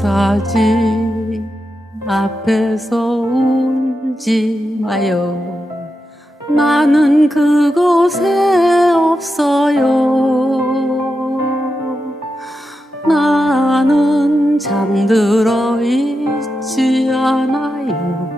사진 앞에서 울지 마요. 나는 그곳에 없어요. 나는 잠들어 있지 않아요.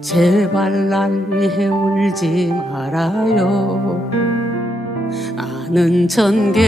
제발 날 위해 울지 말아요. 나는 천개의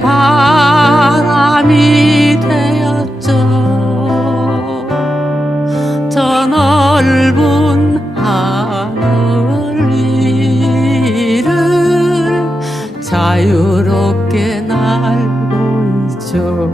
바람이 되었죠. 저 넓은 하늘 위를 자유롭게 날고 있죠.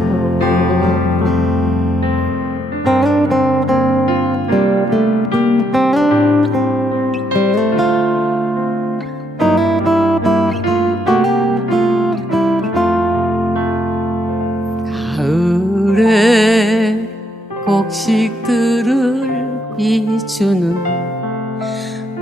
곡식들을 비추는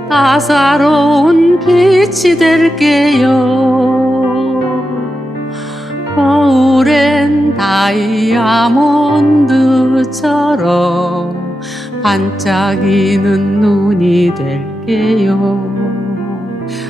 따사로운 빛이 될게요. 겨울엔 다이아몬드처럼 반짝이는 눈이 될게요.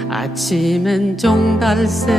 아침엔 종달새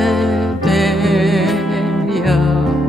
되어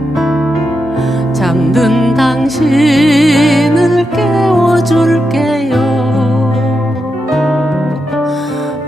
잠든 당신을 깨워줄게요.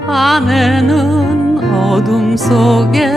밤에는 어둠 속에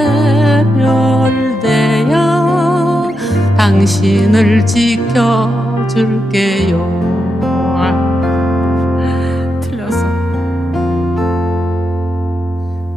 별되어 당신을 지켜줄게요.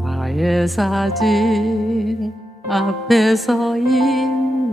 나의 사진 앞에 서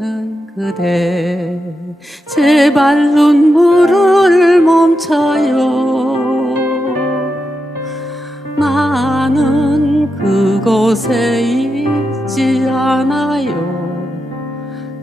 있는 그대. 제발 눈물을 멈춰요. 나는 그곳에 있지 않아요.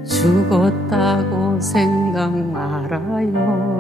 죽었다고 생각 말아요.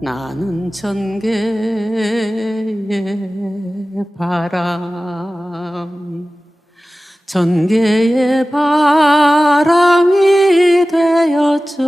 나는 천개의 바람, 천개의 바람이 되었죠.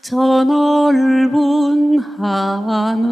저 넓은 하늘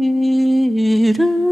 위를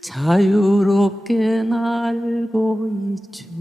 자유롭게 날고 있죠.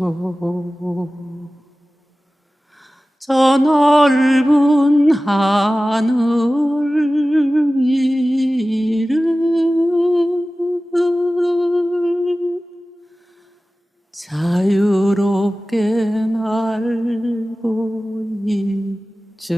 저 넓은 하늘 자유롭게 날고 있죠.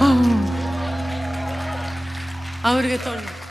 아, 아, 우리가 떨려.